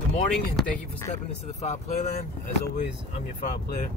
Good morning, and thank you for stepping into the File Playland. As always, I'm your File Player.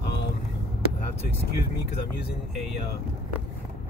Um, I have to excuse me because I'm using a uh,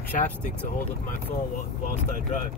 chapstick to hold up my phone whilst I drive.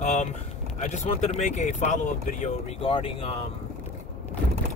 Um, I just wanted to make a follow-up video regarding um,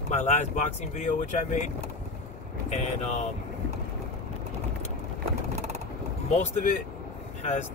my last boxing video, which I made, and um, most of it has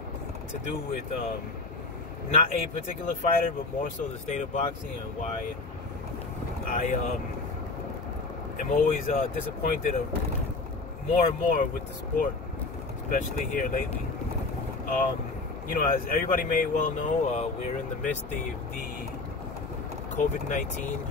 to do with um, not a particular fighter, but more so the state of boxing and why I um, am always uh, disappointed of more and more with the sport, especially here lately. Um, you know, as everybody may well know, uh, we're in the midst of the COVID 19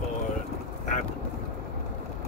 or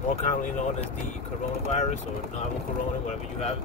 more commonly known as the coronavirus or novel corona, whatever you have.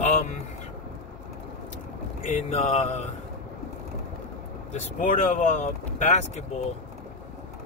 Um, in uh, the sport of uh, basketball,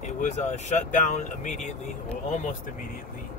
it was uh, shut down immediately or almost immediately.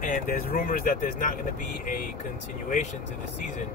And there's rumors that there's not going to be a continuation to the season,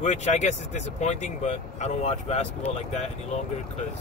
which I guess is disappointing, but I don't watch basketball like that any longer because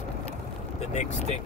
the Knicks stink.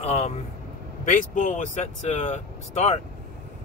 Um, baseball was set to start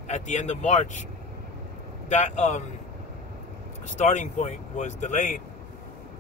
at the end of March. That um, starting point was delayed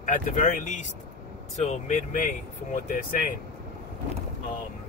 at the very least till mid-May, from what they're saying. Um,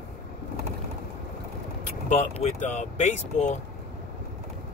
but with uh, baseball,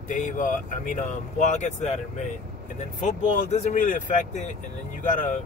they've, uh, I mean, um, well, I'll get to that in a minute. And then football doesn't really affect it, and then you got a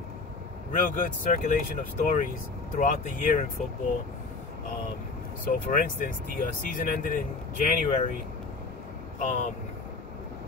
real good circulation of stories throughout the year in football. Um, so, for instance, the uh, season ended in January, um,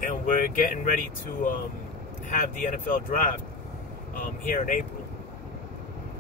and we're getting ready to um, have the NFL draft um, here in April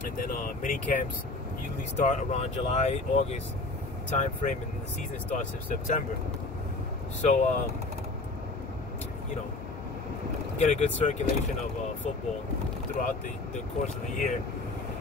and then uh, mini camps usually start around July, August time frame, and the season starts in September. So, um, you know, get a good circulation of uh, football throughout the, the course of the year.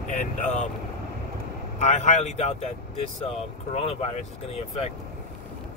And um, I highly doubt that this um, coronavirus is going to affect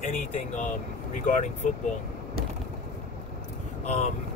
anything um, regarding football. Um,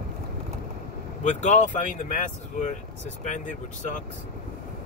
with golf, I mean, the Masters were suspended, which sucks.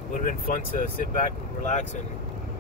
Would have been fun to sit back, and relax, and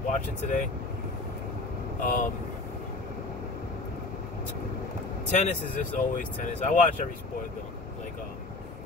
watch it today. Um, tennis is just always tennis. I watch every sport though. Like um,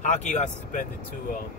hockey got suspended too, um,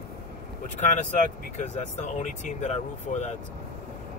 which kind of sucked because that's the only team that I root for that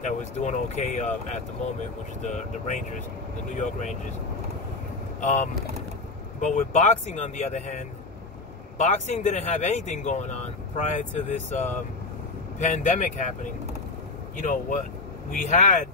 that was doing okay uh, at the moment, which is the the Rangers, the New York Rangers. Um, but with boxing, on the other hand, boxing didn't have anything going on prior to this um, pandemic happening, you know, what we had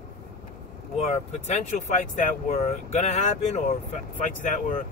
were potential fights that were gonna happen or fights that were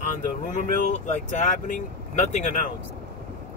on the rumor mill like to happening, nothing announced.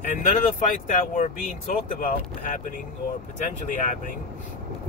And none of the fights that were being talked about happening or potentially happening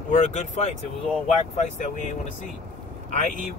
were good fights. It was all whack fights that we ain't want to see. I.e.,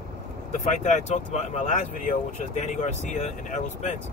the fight that I talked about in my last video, which was Danny Garcia and Errol Spence.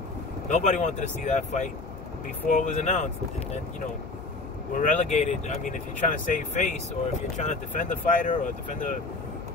Nobody wanted to see that fight before it was announced. And, and you know, we're relegated. I mean, if you're trying to save face or if you're trying to defend the fighter or defend the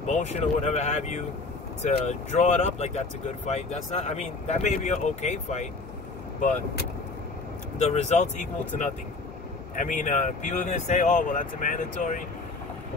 motion or whatever have you, to draw it up like that's a good fight. That's not. I mean, that may be an okay fight, but the results equal to nothing. I mean, uh, people are gonna say, "Oh, well, that's a mandatory."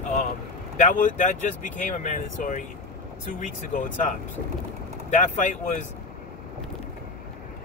Um, that was that just became a mandatory two weeks ago tops. That fight was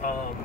um,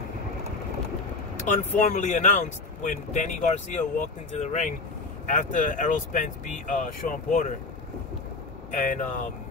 unformally announced when Danny Garcia walked into the ring after Errol Spence beat uh, Shawn Porter, and um,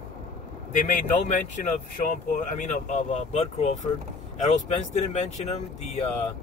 they made no mention of Shawn Porter. I mean, of, of uh, Bud Crawford. Errol Spence didn't mention him. The uh,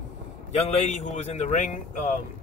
young lady who was in the ring, um,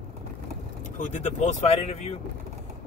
who did the post-fight interview,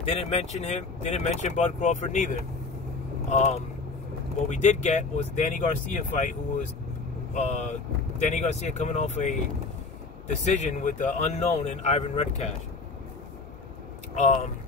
didn't mention him. Didn't mention Bud Crawford neither. Um, what we did get was Danny Garcia fight, who was uh, Danny Garcia coming off a decision with the unknown and Ivan Redkach. Um,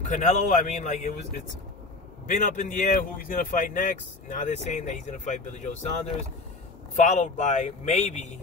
Canelo, I mean, like it was, it's been up in the air who he's gonna fight next. Now they're saying that he's gonna fight Billy Joe Saunders, followed by maybe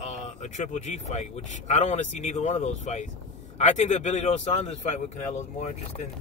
uh, a Triple G fight, which I don't want to see neither one of those fights. I think the Billy Joe Saunders fight with Canelo is more interesting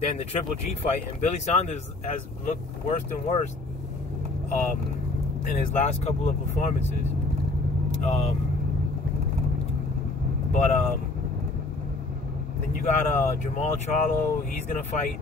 than the Triple G fight, and Billy Saunders has looked worse and worse um, in his last couple of performances. Um, but um, Then you got uh, Jermall Charlo. He's gonna fight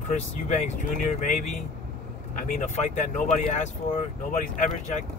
Chris Eubanks Jr. Maybe. I mean, a fight that nobody asked for. Nobody's ever checked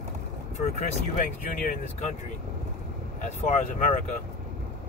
for Chris Eubanks Jr. in this country, as far as America.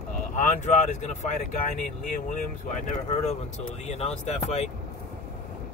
Uh, Andrade is gonna fight a guy named Liam Williams, who I never heard of until he announced that fight.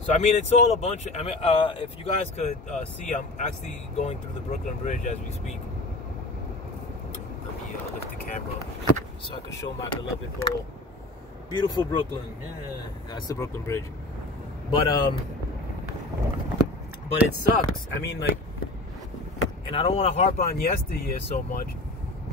So I mean, it's all a bunch. Of, I mean, uh, if you guys could uh, see, I'm actually going through the Brooklyn Bridge as we speak. Let me uh, lift the camera so I can show my beloved borough. Beautiful Brooklyn. Yeah, that's the Brooklyn Bridge. But um, but it sucks. I mean, like, and I don't want to harp on yesteryear so much,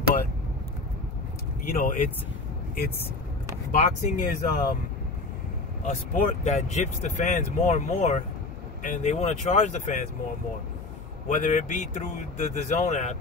but you know, it's it's boxing is um a sport that gyps the fans more and more, and they want to charge the fans more and more, whether it be through the the Zone app,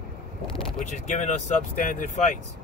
which is giving us substandard fights,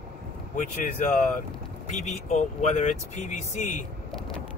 which is uh, PB or whether it's PBC,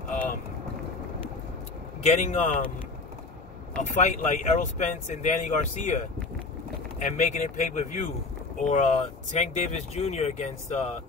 um, getting um, a fight like Errol Spence and Danny Garcia and making it pay per view, or uh, Tank Davis Jr. against uh,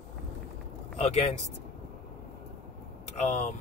against um,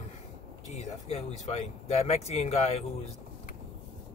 jeez, I forget who he's fighting. That Mexican guy who's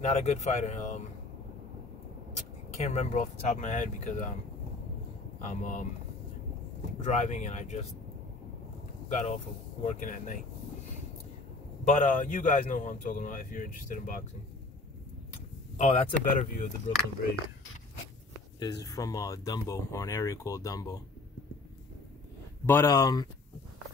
not a good fighter. Um, can't remember off the top of my head because I'm I'm um, driving and I just got off of working at night. But uh, you guys know who I'm talking about if you're interested in boxing. Oh, that's a better view of the Brooklyn Bridge. This is from uh, Dumbo or an area called Dumbo. But um,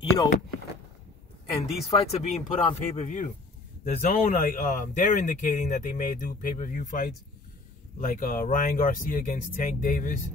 you know, and these fights are being put on pay per view. The zone, like um, they're indicating that they may do pay per view fights, like uh, Ryan Garcia against Tank Davis.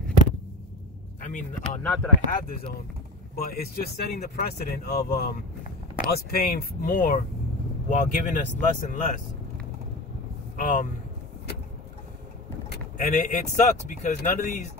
I mean, uh, not that I had the zone, but it's just setting the precedent of um, us paying more while giving us less and less. Um, and it, it sucks because none of these,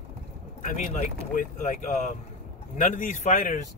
I mean, like with like um, none of these fighters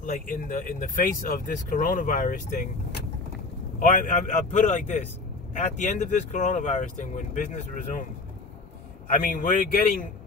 like in the in the face of this coronavirus thing, or I, I, I put it like this: at the end of this coronavirus thing, when business resumes, I mean, we're getting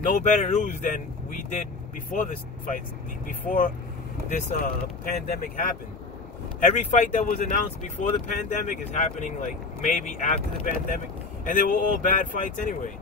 no better news than we did before this fight, before this uh, pandemic happened. Every fight that was announced before the pandemic is happening like maybe after the pandemic, and they were all bad fights anyway.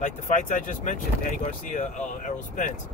Like the fights I just mentioned, Danny Garcia, uh, Errol Spence,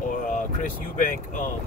or uh, Chris Eubank, um,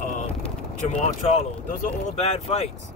um, Jermall Charlo. Those are all bad fights.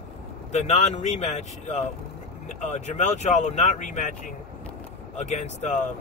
The non-rematch, uh, uh, Jermell Charlo not rematching against um,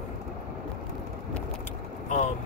um,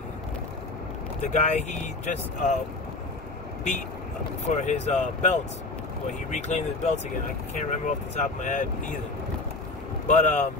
the guy he just uh, beat for his uh, belts, where he reclaimed his belts again. I can't remember off the top of my head either. But um,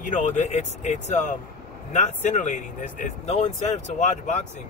you know, it's it's um, not scintillating. There's, there's no incentive to watch boxing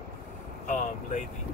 um, lately.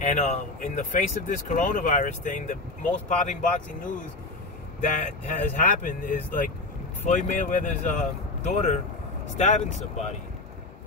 And um, in the face of this coronavirus thing, the most popping boxing news that has happened is like Floyd Mayweather's uh, daughter stabbing somebody.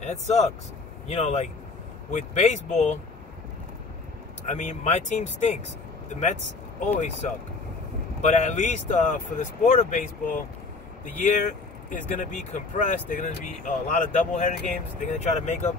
It sucks. You know, like with baseball, I mean, my team stinks. The Mets always suck. But at least uh, for the sport of baseball, the year is going to be compressed. They're going to be a lot of doubleheader games. They're going to try to make up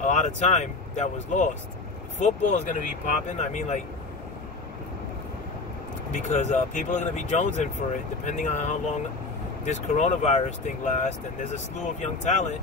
a lot of time that was lost. Football is going to be popping. I mean, like, because uh, people are going to be jonesing for it, depending on how long this coronavirus thing lasts. And there's a slew of young talent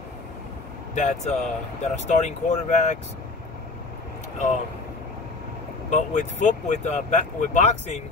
that uh, that are starting quarterbacks. Um, but with foot with uh, with boxing,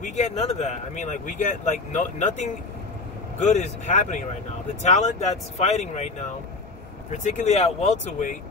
we get none of that. I mean, like we get like no nothing good is happening right now. The talent that's fighting right now particularly at welterweight.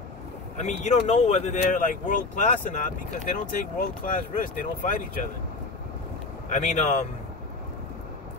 I mean, you don't know whether they're like world class or not because they don't take world class risks. They don't fight each other. I mean, um,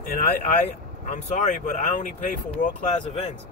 and I, I, I'm sorry, but I only pay for world class events.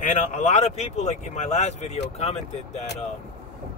And a, a, lot of people, like in my last video, commented that, um,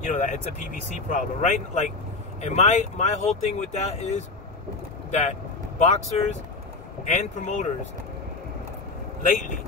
you know, that it's a PBC problem, right? Like, and my my whole thing with that is that boxers and promoters lately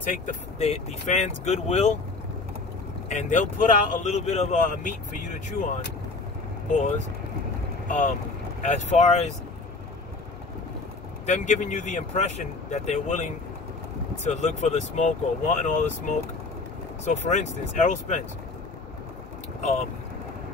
take the, the, the fans' goodwill and they'll put out a little bit of uh, meat for you to chew on. Pause. Um, as far as them giving you the impression that they're willing to look for the smoke or wanting all the smoke, So, for instance, Errol Spence, um,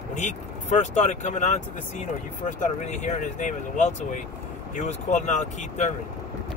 when he first started coming onto the scene, or you first started really hearing his name as a welterweight, he was calling out Keith Thurman.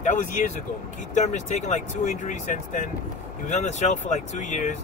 That was years ago. Keith Thurman's taken like two injuries since then. He was on the shelf for like two years,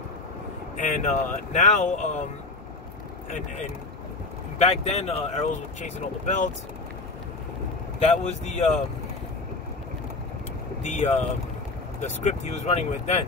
and uh, now, um, and and back then, uh, Errol was chasing all the belts. That was the um, the uh, the script he was running with then.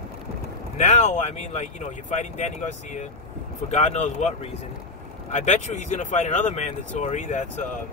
Now, I mean, like you know, you're fighting Danny Garcia for God knows what reason. I bet you he's gonna fight another mandatory that's um,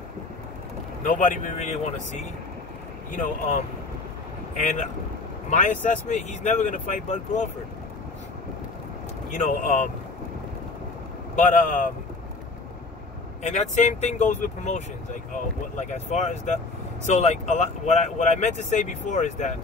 nobody we really want to see. You know, um, and my assessment, he's never gonna fight Bud Crawford. You know, um, but um, and that same thing goes with promotions. Like, uh, what, like as far as that, so like a lot. What I what I meant to say before is that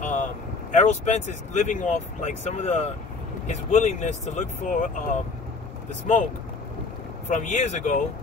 um, Errol Spence is living off like some of the his willingness to look for um, the smoke from years ago,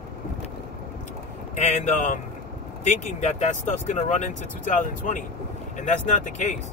and um, thinking that that stuff's gonna run into 2020, and that's not the case.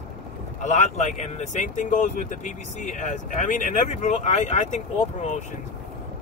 A lot like, and the same thing goes with the PBC. As I mean, and every pro, I I think all promotions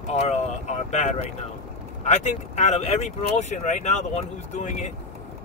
are uh, are bad right now. I think out of every promotion right now, the one who's doing it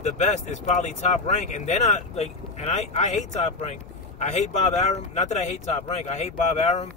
the best is probably Top Rank, and they're not like. And I I hate Top Rank. I hate Bob Arum. Not that I hate Top Rank. I hate Bob Arum,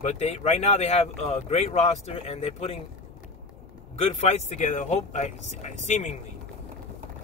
but they right now they have a great roster and they're putting good fights together. Hope I, seemingly.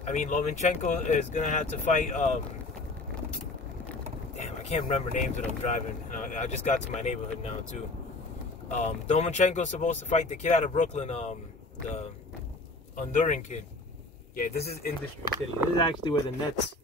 I mean, Lomachenko is gonna have to fight. Um, damn, I can't remember names when I'm driving. I just got to my neighborhood now too. Um, Lomachenko's supposed to fight the kid out of Brooklyn, um, the Honduran kid. Yeah, this is Industry City. This is actually where the Nets,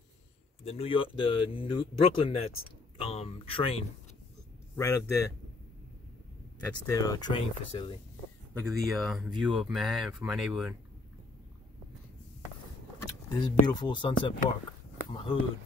the New York, the New Brooklyn Nets, um, train. Right up there. That's their uh, training facility. Look at the uh, view of Manhattan from my neighborhood. This is beautiful Sunset Park, my hood.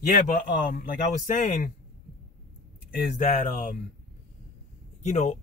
Yeah, but um, like I was saying, is that um, you know,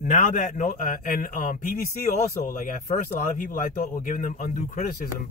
now that no uh, and um, PBC also like at first a lot of people I thought were giving them undue criticism,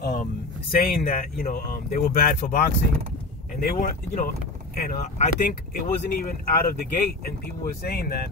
um, saying that you know um, they were bad for boxing, and they weren't you know, and uh, I think it wasn't even out of the gate, and people were saying that,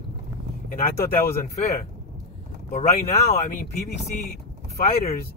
and I thought that was unfair. But right now, I mean, PBC fighters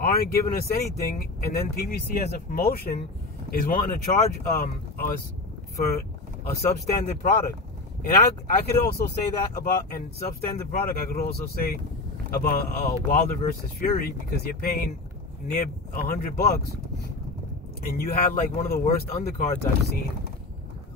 aren't giving us anything, and then PBC as a promotion is wanting to charge um, us for a substandard product. And I, I could also say that about and substandard product. I could also say about uh, Wilder versus Fury because you're paying near a hundred bucks, and you had like one of the worst undercards I've seen.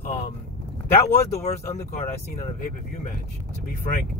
Um, that was the worst undercard I've seen on a pay per view match, to be frank.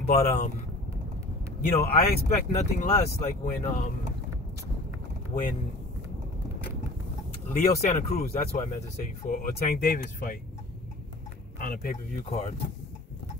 But um, you know, I expect nothing less. Like when um, when Leo Santa Cruz, that's what I meant to say before, or Tank Davis fight on a pay-per-view card.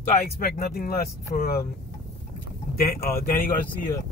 So I expect nothing less for um, Dan, uh, Danny Garcia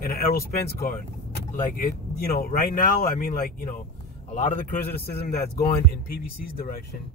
and an Errol Spence card. Like it, you know, right now, I mean, like you know, a lot of the criticism that's going in PBC's direction.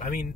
I mean,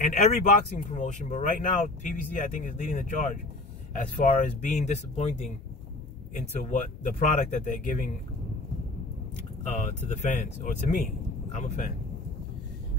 and every boxing promotion, but right now, PBC I think is leading the charge as far as being disappointing into what the product that they're giving uh, to the fans or to me. I'm a fan,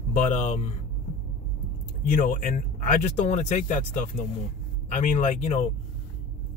but um, you know, and I just don't want to take that stuff no more. I mean, like, you know,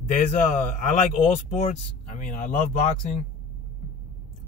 there's a I like all sports. I mean, I love boxing,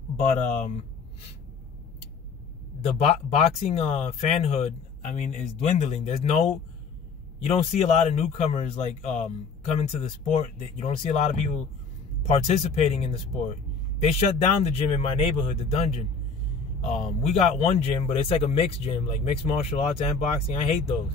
but um, the bo- boxing uh fanhood, I mean, is dwindling. There's no, you don't see a lot of newcomers like um coming to the sport. That you don't see a lot of people participating in the sport. They shut down the gym in my neighborhood, the dungeon. Um, we got one gym, but it's like a mixed gym, like mixed martial arts and boxing. I hate those.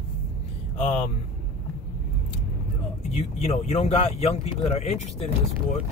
Um, you you know you don't got young people that are interested in the sport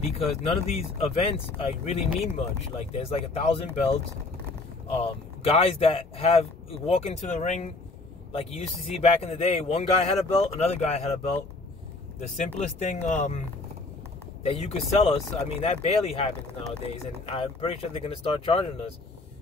because none of these events like really mean much. Like there's like a thousand belts. Um, guys that have walk into the ring like you used to see back in the day. One guy had a belt, another guy had a belt. The simplest thing um, that you could sell us. I mean, that barely happens nowadays, and I'm pretty sure they're going to start charging us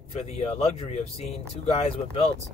for the uh, luxury of seeing two guys with belts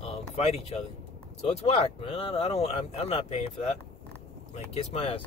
um, fight each other. So it's whack, man. I, I don't. I'm, I'm, not paying for that. Like, kiss my ass.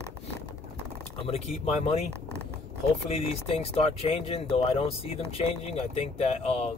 I'm gonna keep my money. Hopefully, these things start changing. Though I don't see them changing. I think that um,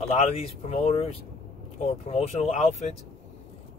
a lot of these promoters or promotional outfits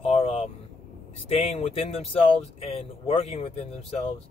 are um, staying within themselves and working within themselves,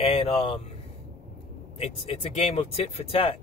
and um, it's it's a game of tit for tat.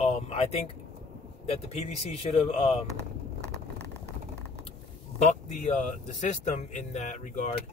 Um, I think that the PBC should have um, bucked the uh, the system in that regard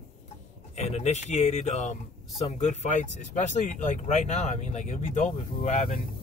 and initiated um, some good fights, especially like right now. I mean, like it would be dope if we were having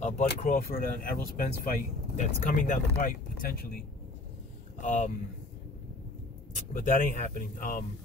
a Bud Crawford and Errol Spence fight that's coming down the pipe potentially. Um, but that ain't happening. Um,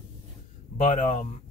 but um,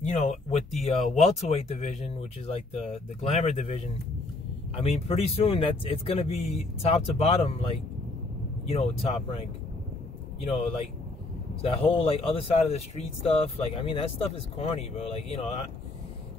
you know, with the uh, welterweight division, which is like the the glamour division, I mean, pretty soon that's it's gonna be top to bottom, like you know, top rank. You know, like that whole like other side of the street stuff. Like, I mean, that stuff is corny, bro. Like, you know, I,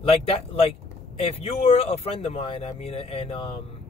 like that. Like, if you were a friend of mine, I mean, and um,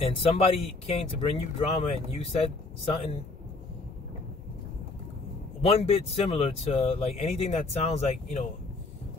and somebody came to bring you drama, and you said something one bit similar to like anything that sounds like you know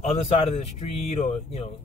other side of the street or you know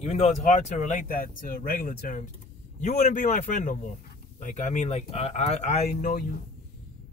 even though it's hard to relate that to regular terms you wouldn't be my friend no more. Like i mean like i i, I know you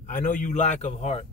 i know you lack of heart.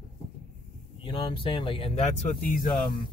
You know what i'm saying? Like and that's what these um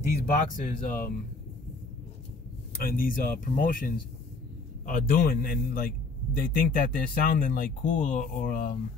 these boxes um and these uh promotions are doing. And like they think that they're sounding like cool or, or um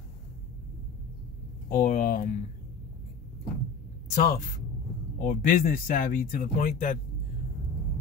or um tough or business savvy to the point that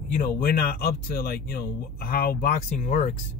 you know we're not up to like you know how boxing works.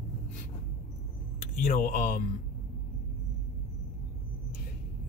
You know um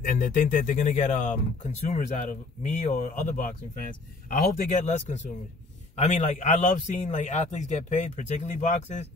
and they think that they're gonna get um consumers out of me or other boxing fans. I hope they get less consumers. I mean like i love seeing like athletes get paid particularly boxers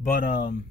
but um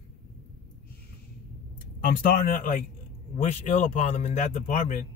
i'm starting to like wish ill upon them in that department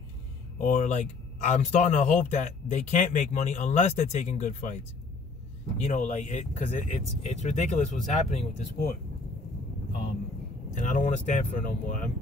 or like i'm starting to hope that they can't make money unless they're taking good fights. You know like it because it, it's it's ridiculous what's happening with the sport. Um and i don't want to stand for it no more. I'm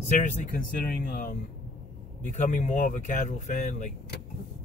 seriously considering um becoming more of a casual fan like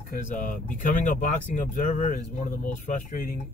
because uh becoming a boxing observer is one of the most frustrating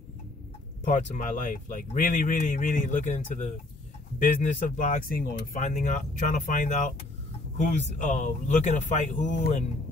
parts of my life. Like really really really looking into the business of boxing or finding out trying to find out who's uh, looking to fight who. And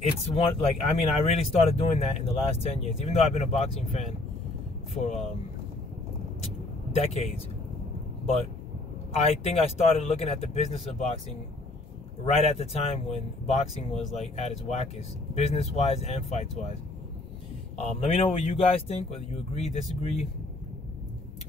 it's one like I mean I really started doing that in the last 10 years even though I've been a boxing fan for um, decades. But I think I started looking at the business of boxing right at the time when boxing was like at its wackest business wise and fights wise um, let me know what you guys think whether you agree disagree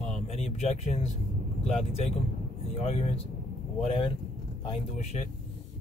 um, any objections gladly take them. Any arguments, whatever. I ain't doing shit.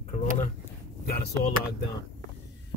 Corona got us all locked down.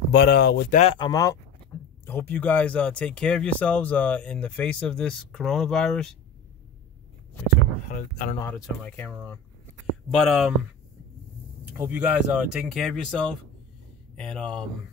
But uh, with that, I'm out. Hope you guys uh, take care of yourselves uh, in the face of this coronavirus. I don't know how to turn my camera on. But um, hope you guys are taking care of yourself and um,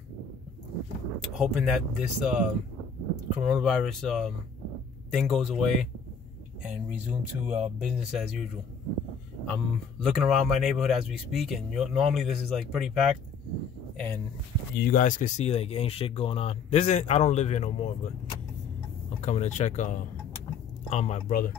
hoping that this uh, coronavirus um, thing goes away and resume to uh, business as usual. I'm looking around my neighborhood as we speak, and normally this is like pretty packed, and you guys can see like ain't shit going on. This is I don't live here no more, but I'm coming to check uh, on my brother.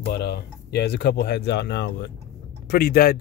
But uh, yeah, there's a couple heads out now, but pretty dead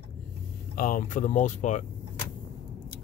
um, for the most part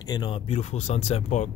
in uh, beautiful Sunset Park.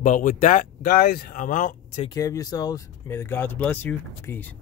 But with that, guys, I'm out. Take care of yourselves. May the gods bless you. Peace.